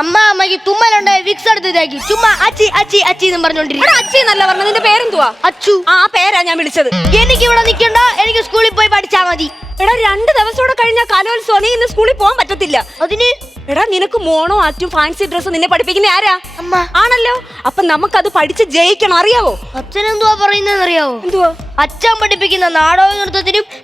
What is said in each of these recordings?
അമ്മ അമ്മയ്ക്ക് തുമ്മലുണ്ടായി വിക്സ് എടുത്ത് ഇതാക്കി. ചുമ്മാ അച്ചി അച്ചി അച്ചി എന്ന് പറഞ്ഞോണ്ടിരിക്കും അച്ഛൻ എന്നല്ല പറഞ്ഞത് നിന്റെ പേരെന്തുവാ? അച്ചു. ആ പേരാ ഞാൻ വിളിച്ചത്. എനിക്ക് ഇവിടെ നിൽക്കണ്ട എനിക്ക് സ്കൂളിൽ പോയി പഠിച്ചാ മതി. എടാ രണ്ട് ദിവസം കൂടെ കഴിഞ്ഞ കലോത്സവം. നീ ഇന്ന് സ്കൂളിൽ പോകാൻ പറ്റത്തില്ല. അതിന്? എടാ നിനക്ക് മോണോ ആറ്റും ഫാൻസി ഡ്രസ്സും നിന്നെ പഠിപ്പിക്കുന്ന ആരാ? അമ്മ. ആണല്ലോ. അപ്പൊ നമുക്കത് പഠിച്ച് ജയിക്കണം അറിയാവോ? അച്ഛൻ എന്തുവാ പറയുന്നതെന്ന് അറിയാവോ എന്തുവാ? അച്ഛൻ പഠിപ്പിക്കുന്ന നാടക നൃത്തത്തിനും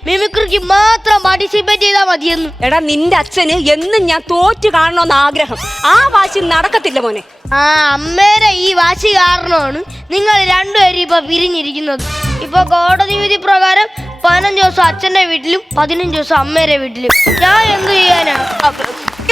മിമിക്രിക്ക് മാത്രം പാർട്ടിസിപ്പേറ്റ് ചെയ്താൽ മതിയെന്ന്. എടാ നിന്റെ അച്ഛന് എന്നും ഞാൻ തോറ്റു കാണണമെന്ന് ആഗ്രഹം. ആ വാശി നടക്കത്തില്ല മോനെ. ആ അമ്മേരെ ഈ വാശി കാരണമാണ് നിങ്ങൾ രണ്ടുപേരും ഇപ്പൊ പിരിഞ്ഞിരിക്കുന്നത്. ഇപ്പൊ കോടതി വിധി പ്രകാരം പതിനഞ്ച് ദിവസം അച്ഛന്റെ വീട്ടിലും പതിനഞ്ച് ദിവസം അമ്മേരെ വീട്ടിലും. ഞാൻ എന്ത് ചെയ്യാനാ?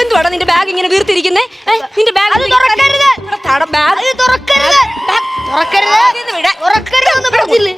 എന്തുവാടാ നിന്റെ ബാഗ് ഇങ്ങനെ വീർത്തിരിക്കുന്നേ? നിന്റെ ബാഗ് അത് തുറക്കരുത്. ബാഗ് തുറക്കരുത്. തുറക്കരുത്. തുറക്കരുത് എന്ന് പറഞ്ഞില്ലേ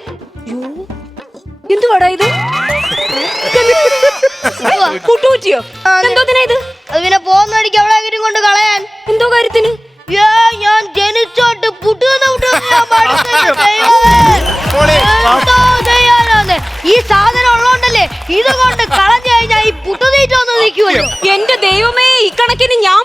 എന്തുവാടാ ഇത്? എന്തോ കൂട്ടുകൂറ്റിയോ? ആ, എന്തോത്തിനാ ഇത്? അത് പിന്നെ പോകുന്ന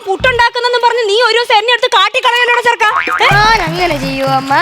പുട്ടുണ്ടാക്കുന്നെന്ന് പറഞ്ഞ് നീ ഒരു ദിവസം എന്നെ എടുത്ത് കാട്ടി കളയാനോടെ ചേർക്കാ ഞാൻ അങ്ങനെ ചെയ്യൂ അമ്മ.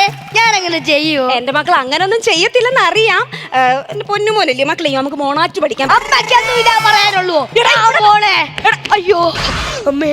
ഏ ഞാൻ അങ്ങനെ ചെയ്യൂ. എന്റെ മക്കൾ അങ്ങനൊന്നും ചെയ്യത്തില്ലെന്ന് അറിയാം. എന്റെ പൊന്നുമോനല്ലേ മക്കളെ? നമുക്ക് മോണാറ്റ് പഠിക്കാം. അമ്മയ്ക്കൊന്നും ഇതാ പറയാനുള്ളൂ. മോളെ. അയ്യോ. അമ്മേ.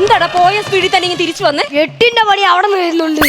എന്താടാ പോയ സ്പീഡിൽ തന്നെ ഇങ്ങനെ തിരിച്ചു വന്ന്? എട്ടിന്റെ പണി അവിടെ നിന്ന് വരുന്നുണ്ട്.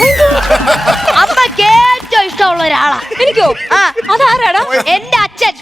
അമ്മയ്ക്ക് ഏറ്റവും ഇഷ്ടമുള്ള ഒരാളാ. എനിക്കോ? ആ. അതാരാടാ? എന്റെ അച്ഛൻ.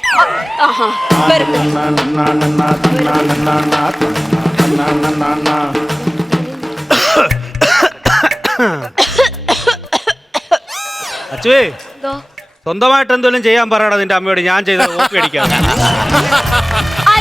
ആഹാ വരും. അച്ചുവേ സ്വന്തമായിട്ട് എന്തെങ്കിലും ചെയ്യാൻ പറയണം നിന്റെ അമ്മയോട്. ഞാൻ ചെയ്ത കോപ്പി അടിക്കാം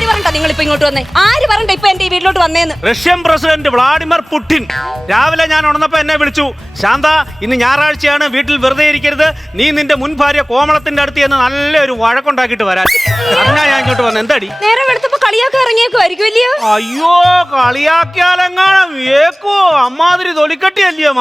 ആര് പറഞ്ഞ നിങ്ങൾ ഇപ്പൊ ഇങ്ങോട്ട് വന്നേ? ആര് പറഞ്ഞ ഇപ്പൊ എന്റെ ഈ വീട്ടിലോട്ട് വന്നേന്ന്? Russian president Vladimir Putin. രാവിലെ ഞാൻ ഉണർന്നപ്പോ എന്നെ വിളിച്ചു. ശാന്ത ഇന്ന് ഞായറാഴ്ചയാണ് വീട്ടിൽ വെറുതെ ഇരിക്കരുത്. നീ നിന്റെ മുൻ ഭാര്യ കോമളത്തിന്റെ അടുത്ത് എന്ന് നല്ലൊരു വഴക്കുണ്ടാക്കിയിട്ട് വരാൻ. അങ്ങനെ ഞാൻ ഇങ്ങോട്ട് വന്നു. എന്തടി? നേരെ എടുത്തപ്പോ കളിയാക്കി ഇറങ്ങിയേക്കുമായിരിക്കും അല്ലയോ? അയ്യോ കളിയാക്കിയാലെങ്ങാനും ഏക്കോ അമ്മാതിരി തൊലിക്കട്ടി അല്ലയോ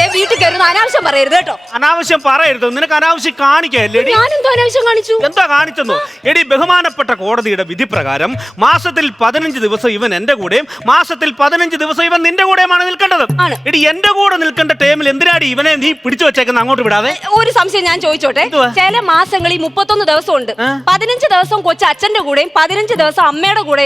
ദേ വീട്ടിൽ കയറുന്ന അനാവശ്യം പറയരുത് കേട്ടോ. അനാവശ്യം പറയരുത്. നിനക്ക് അനാവശ്യം കാണിക്കല്ലേടി ഞാൻ എന്തോ അനാവശ്യം കാണിച്ചു? എന്താ കാണിച്ചെന്നോ? എടി ബഹുമാനപ്പെട്ട കോടതിയുടെ വിധി പ്രകാരം മാസത്തിൽ പതിനഞ്ച് ദിവസം ഇവൻ എന്റെ കൂടെയും മാസത്തിൽ പതിനഞ്ച് ദിവസം ഇവൻ നിന്റെ കൂടെയുമാണ് നിൽക്കേണ്ടത്. ആണ്. എടി എന്റെ കൂടെ നിൽക്കേണ്ട ടൈമിൽ എന്തിനാടി ഇവനെ നീ പിടിച്ചു വെച്ചേക്കുന്ന അങ്ങോട്ട് വിടാതെ? ഒരു സംശയം ഞാൻ ചോദിച്ചോട്ടെ? എന്തുവാ? ചില മാസങ്ങളിൽ മുപ്പത്തൊന്ന് ദിവസം ഉണ്ട് ആ. പതിനഞ്ച് ദിവസം കൊച്ചു അച്ഛന്റെ കൂടെയും പതിനഞ്ച് ദിവസം അമ്മയുടെ കൂടെയും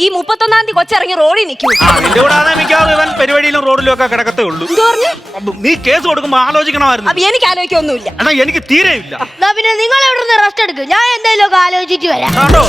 ഈ മുപ്പത്തൊന്നാം തീയതി കൊച്ചിറങ്ങി റോഡിൽ നിൽക്കും. ആ നിന്റെ മിക്കവാറും ഇവൻ പരിപാടിയിലും റോഡിലും ഒക്കെ കിടക്കത്തേ ഉള്ളൂ. എന്തു പറഞ്ഞു? അപ്പൊ നീ കേസ് കൊടുക്കുമ്പോ ആലോചിക്കണമായിരുന്നു. അപ്പൊ എനിക്ക് ആലോചിക്കൊന്നുമില്ല. എന്നാ എനിക്ക് തീരെയില്ല. എന്നാ പിന്നെ നിങ്ങൾ എവിടെ നിന്ന് റെസ്റ്റ് എടുക്കും? ഞാൻ എന്തെങ്കിലും ആലോചിച്ചിട്ട് വരാം. കേട്ടോ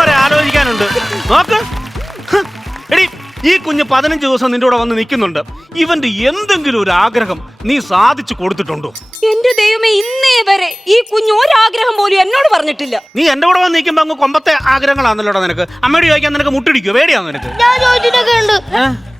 വരെ ആലോചിക്കാനുണ്ട്. നോക്ക്. എടി ഈ കുഞ്ഞ് പതിനഞ്ച് ദിവസം നിന്റെ കൂടെ വന്ന് നിൽക്കുന്നുണ്ട്. ഇവന്റെ എന്തെങ്കിലും ഒരു ആഗ്രഹം നീ സാധിച്ചു കൊടുത്തിട്ടുണ്ടോ? എന്റെ ദൈവമേ ഇന്നേ വരെ ഈ കുഞ്ഞ് ആഗ്രഹം പോലും എന്നോട് പറഞ്ഞിട്ടില്ല. നീ എന്റെ കൂടെ വന്ന് നിൽക്കുമ്പോ അങ്ങ് കൊമ്പത്തെ ആഗ്രഹങ്ങളാണല്ലോടാ നിനക്ക്. അമ്മയോട് ചോദിക്കാൻ നിനക്ക് മുട്ടിടിക്കോ പേടിയാണോ നിനക്ക്? ഞാൻ ചോദിച്ചിട്ടൊക്കെ ഉണ്ട്?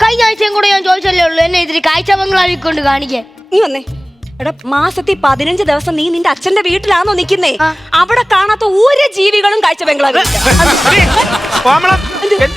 കഴിഞ്ഞ ആഴ്ചയും കൂടെ ഞാൻ ചോദിച്ചല്ലേ ഉള്ളൂ. എന്നെ ഇതിൽ കാഴ്ച ബംഗ്ലാവിൽ കൊണ്ട് കാണിക്കാൻ. നീ വന്നേ. എടാ മാസത്തിൽ പതിനഞ്ച് ദിവസം നീ നിന്റെ അച്ഛന്റെ വീട്ടിലാണോ നിക്കുന്നേ അവിടെ കാണാത്ത ഒരു ജീവികളും കാഴ്ച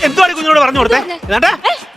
എന്തുവാണ് കുഞ്ഞിനോട് പറഞ്ഞു കൊടുത്തേ? എന്നിട്ട്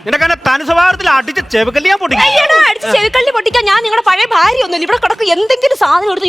നിനക്ക് എന്നെ തനി സ്വഭാവത്തിൽ അടിച്ച ചെവക്കല്ലി ഞാൻ പൊട്ടിക്കും. അടിച്ച് പൊട്ടിക്കാൻ ഞാൻ നിങ്ങളുടെ പഴയ ഭാര്യ ഒന്നും ഇവിടെ കിടക്കും എന്തെങ്കിലും സാധനം എടുത്ത്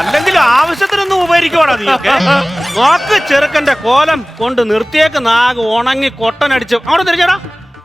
അല്ലെങ്കിലും ആവശ്യത്തിനൊന്നും ഉപകരിക്കോടാ നീയൊക്കെ. നോക്ക് ചെറുക്കന്റെ കോലം കൊണ്ട് നിർത്തിയേക്ക് നാഗ് ഉണങ്ങി കൊട്ടനടിച്ച്. അവിടെ തിരിച്ചടാ.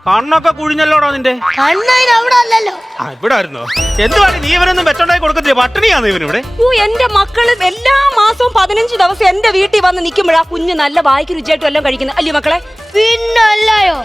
കണ്ണൊക്കെ കുഴിഞ്ഞല്ലോടോ നിന്റെ? കണ്ണതിന് അവിടെ അല്ലല്ലോ. ആ ഇവിടെ ആയിരുന്നോ എന്തുവാണ് നീ ഇവനൊന്നും വെച്ചോണ്ടായി കൊടുക്കത്തില്ല? പട്ടിണിയാന്ന് ഇവനിവിടെ? ഓ എന്റെ മക്കൾ എല്ലാ മാസവും പതിനഞ്ച് ദിവസം എന്റെ വീട്ടിൽ വന്ന് നിൽക്കുമ്പോഴാ കുഞ്ഞ് നല്ല വായിക്ക് രുചിയായിട്ടും എല്ലാം കഴിക്കുന്നത്. അല്ലേ മക്കളെ? പിന്നല്ലയോ?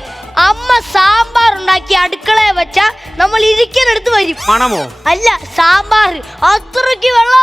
അമ്മ സാമ്പാർ ഉണ്ടാക്കി അടുക്കളയെ വെച്ച നമ്മൾ ഇരിക്കുന്നിടത്ത് വരും. മണമോ? അല്ല സാമ്പാർ. അത്രയ്ക്ക് വെള്ളം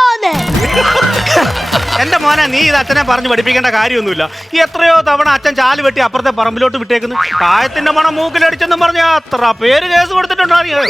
എന്റെ മോനെ നീ ഇത് അച്ഛനെ പറഞ്ഞ് പഠിപ്പിക്കേണ്ട കാര്യമൊന്നുമില്ല. ഈ എത്രയോ തവണ അച്ഛൻ ചാൽ വെട്ടി അപ്പുറത്തെ പറമ്പിലോട്ട് വിട്ടേക്കുന്നു. കായത്തിന്റെ മണം മൂക്കിലടിച്ചെന്നും പറഞ്ഞ അത്ര പേര് കേസ് കൊടുത്തിട്ടുണ്ടായിരുന്നു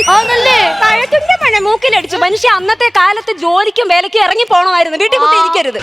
മനുഷ്യ അന്നത്തെ കാലത്ത് ജോലിക്കും വേലയ്ക്കും ഇറങ്ങി പോണമായിരുന്നു. വീട്ടിൽ കുത്തി ഇരിക്കരുത്.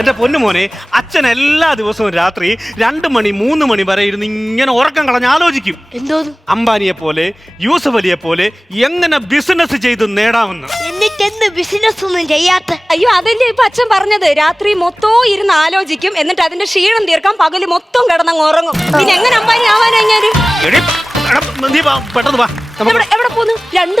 എന്റെ പൊന്നു മോനെ അച്ഛൻ എല്ലാ ദിവസവും രാത്രി രണ്ട് മണി മൂന്ന് മണി വരെ ഇരുന്ന് ഇങ്ങനെ ഉറക്കം കളഞ്ഞ് ആലോചിക്കും. എന്തോ അംബാനിയെ പോലെ യൂസഫ് അലിയെ പോലെ എങ്ങനെ ബിസിനസ് ചെയ്ത് നേടാമെന്ന്. എന്നിട്ടെന്ത് ബിസിനസ് ഒന്നും ചെയ്യാത്ത? അയ്യോ അതെന്റെ ഇപ്പൊ അച്ഛൻ പറഞ്ഞത്. രാത്രി മൊത്തം ഇരുന്ന് ആലോചിക്കും. എന്നിട്ട് അതിന്റെ ക്ഷീണം തീർക്കാൻ പകൽ മൊത്തം കിടന്നങ്ങ് ഉറങ്ങും. പിന്നെ എങ്ങനെ അമ്പാനി ആവാനാ ഞാൻ എടി, എടാ, നീ വാ, പെട്ടെന്ന് വാ. എവിടെ എവിടെ പോന്നു? രണ്ട്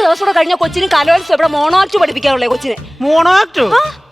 ദിവസം കൂടെ കഴിഞ്ഞ കൊച്ചിന് കലോത്സവം. ഇവിടെ മോണോക്ട് പഠിപ്പിക്കാറുള്ളേ കൊച്ചിനെ? മോണോക്ട്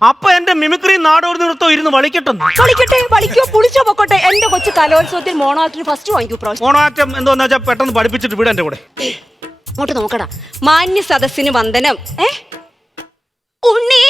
അപ്പൊ എന്റെ മിമിക്രി നാടോടി നൃത്തം ഇരുന്ന് വളിക്കട്ടെ വളിക്കട്ടെ വളിക്കോ പുളിച്ചോ പൊക്കോട്ടെ. എന്റെ കൊച്ചു കലോത്സവത്തിൽ മോണോക്ടിന് ഫസ്റ്റ് വാങ്ങിക്കൂ മോണോക്ടം എന്തോന്ന് വെച്ചാൽ പെട്ടെന്ന് പഠിപ്പിച്ചിട്ട് വിട എന്റെ കൂടെ. അങ്ങോട്ട് നോക്കടാ. മാന്യ സദസ്സിന് വന്ദനം. ഏ? ഉണ്ണി!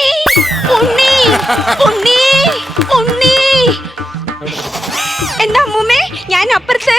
ഞാൻ അപ്പുറത്ത്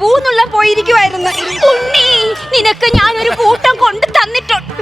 പൂന്നുള്ള പോയിരിക്കുവായിരുന്നു. ഉണ്ണി നിനക്ക് ഞാൻ ഒരു കൂട്ടം കൊണ്ട് തന്നിട്ടുണ്ട്.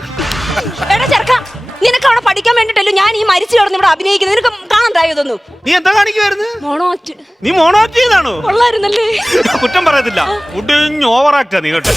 എടാ ചെറുക്ക നിനക്ക് അവിടെ പഠിക്കാൻ വേണ്ടിട്ടല്ലോ ഞാൻ ഈ മരിച്ചു കിടന്ന് ഇവിടെ അഭിനയിക്കുന്നത്? നിനക്ക് കാണണ്ടായോ ഇതൊന്നും നീ എന്താ കാണിക്കുവായിരുന്നു? മോണോറ്റ്. നീ മോണോക്ട് ചെയ്താണോ കൊള്ളായിരുന്നല്ലേ. കുറ്റം പറയത്തില്ല. ഉടിഞ്ഞ് ആക്ടാ നീ കേട്ടോ.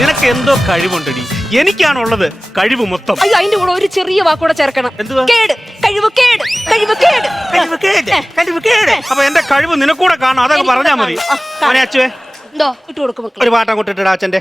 നിനക്ക് എന്തോ കഴിവുണ്ടടി. എനിക്കാണുള്ളത് കഴിവ് മൊത്തം. അയ്യോ അതിന്റെ കൂടെ ഒരു ചെറിയ വാക്കൂടെ ചേർക്കണം. എന്തുവാ? കേട്. കഴിവ് കേട്. കഴിവ് കേട് കഴിവ് കേട്, കഴിവ് കേട്. അപ്പൊ എന്റെ കഴിവ് നിനക്കൂടെ കാണാം അതൊക്കെ പറഞ്ഞാ മതി. മോനെ അച്ചുവേ. എന്തോ? ഇട്ട് കൊടുക്കും ഒരു പാട്ടം കൊട്ടിട്ടാ അച്ഛന്റെ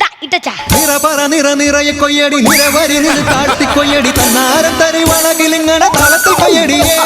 ദാ ഇട്ടച്ചാ. നിറ പറ നിറ നിറയെ കൊയ്യടി. നിരവരി നിന്ന് താഴ്ത്തി കൊയ്യടി. തന്നാരം തരി വളകിലിങ്ങണ തലത്തിൽ കൊയ്യടിയേ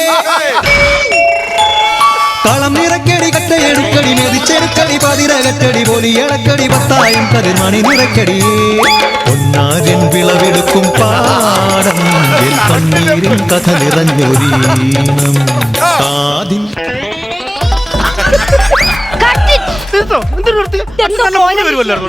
കളം നിറക്കടി കട്ടയെടുക്കടി മെതിച്ചെടുക്കടി പതിരകറ്റടി പോലി ഇളക്കടി പത്തായം പതിമണി നിറക്കടി ഒന്നാരൻ വിളവെടുക്കും പാടം എൻ കണ്ണീരിൻ കഥ നിറഞ്ഞൊരീണം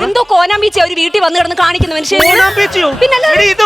എന്തോ? കോനാമ്പീച്ച ഒരു വീട്ടിൽ വന്ന് കിടന്ന് കാണിക്കുന്ന മനുഷ്യൻ? ഇത്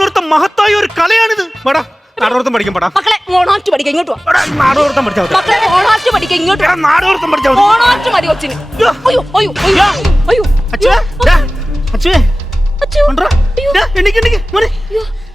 നൃത്തം മഹത്തായ ഒരു കലയാണിത്. വേടാ. നാടോർത്തം പഠിക്കും പടാ. മക്കളെ മോണാറ്റ് പഠിക്കാം ഇങ്ങോട്ട് വാ. നാടോർത്തം പഠിച്ചാൽ മതി. മക്കളെ മോണാറ്റ് പഠിക്കാം ഇങ്ങോട്ട് വാ. എടാ, നാടോർത്തം പഠിച്ചാൽ മതി. മോണാറ്റ് മതി കൊച്ചിന്. അയ്യോ അയ്യോ അയ്യോ അയ്യോ. അച്ഛോ. കൊണ്ടുവാ. അയ്യോ. ദാ, എണീക്ക്, എണീക്ക്, മോനെ.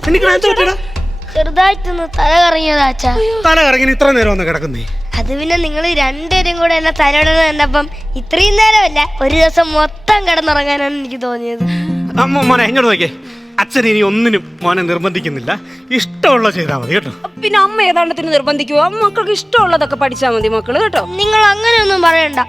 എണീക്ക്, എന്താ പറ്റിയെടാ? ചെറുതായിട്ടൊന്ന് തല കറങ്ങിയതാ അച്ഛാ. തല കറങ്ങി ഇത്ര നേരം ഒന്ന് കിടക്കുന്നേ? അത് പിന്നെ നിങ്ങൾ രണ്ടുപേരും കൂടെ എന്നെ തലയിടുന്നത് എന്നപ്പം ഇത്രയും നേരമല്ല ഒരു ദിവസം മൊത്തം കിടന്നുറങ്ങാനാണ് എനിക്ക് തോന്നിയത്. അമ്മ മോനെ ഇങ്ങോട്ട് നോക്കിയേ. അച്ഛൻ ഇനി ഒന്നിനും മോനെ നിർബന്ധിക്കുന്നില്ല. ഇഷ്ടമുള്ള ചെയ്താൽ മതി കേട്ടോ. പിന്നെ അമ്മ ഏതാണ്ടത്തിന് നിർബന്ധിക്കുവോ? മക്കൾക്ക് ഇഷ്ടമുള്ളതൊക്കെ പഠിച്ചാൽ മതി മക്കൾ കേട്ടോ. നിങ്ങൾ അങ്ങനെയൊന്നും പറയണ്ട.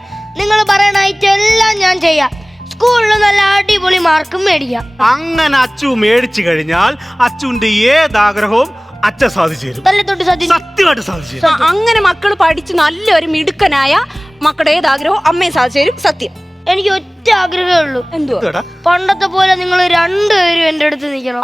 നിങ്ങൾ പറയണ എല്ലാം ഞാൻ ചെയ്യാം. സ്കൂളിൽ നല്ല അടിപൊളി മാർക്കും മേടിക്കാം. അങ്ങനെ അച്ചു മേടിച്ചു കഴിഞ്ഞാൽ അച്ചുവിന്റെ ഏതാഗ്രഹവും അച്ഛൻ സാധിച്ചു തരും. തല്ലി തൊട്ട് സദ്യ സത്യമായിട്ട് സാധിച്ചു തരും അങ്ങനെ മക്കൾ പഠിച്ച് നല്ലൊരു മിടുക്കനായ മക്കളുടെ ഏതാഗ്രഹവും അമ്മയെ സാധിച്ചു തരും. സത്യം. എനിക്ക് ഒറ്റ ആഗ്രഹമേ ഉള്ളൂ. എന്തുവാ? പണ്ടത്തെ പോലെ നിങ്ങൾ രണ്ടുപേരും എന്റെ അടുത്ത് നിൽക്കണം.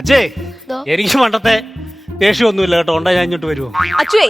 അച്ഛേ എനിക്ക് പണ്ടത്തെ ദേഷ്യമൊന്നുമില്ല കേട്ടോ. ഉണ്ടാ? ഞാൻ ഇങ്ങോട്ട് വരുമോ അച്ഛേ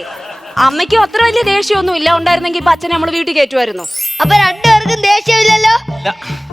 അമ്മയ്ക്ക് അത്ര വലിയ ദേഷ്യമൊന്നും ഇല്ല ഉണ്ടായിരുന്നെങ്കിൽ ഇപ്പൊ അച്ഛനെ നമ്മൾ വീട്ടിൽ കയറ്റുമായിരുന്നു. അപ്പൊ രണ്ടുപേർക്കും ദേഷ്യമില്ലല്ലോ?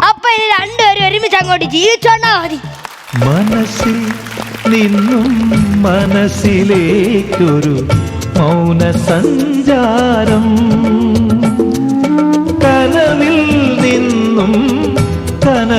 അപ്പൊ ഇനി രണ്ടുപേരും ഒരുമിച്ച് അങ്ങോട്ട് ജീവിച്ചോണ്ടാ മതി. മനസ്സിൽ നിന്നും മനസ്സിലേക്കൊരു മൗന സഞ്ചാരം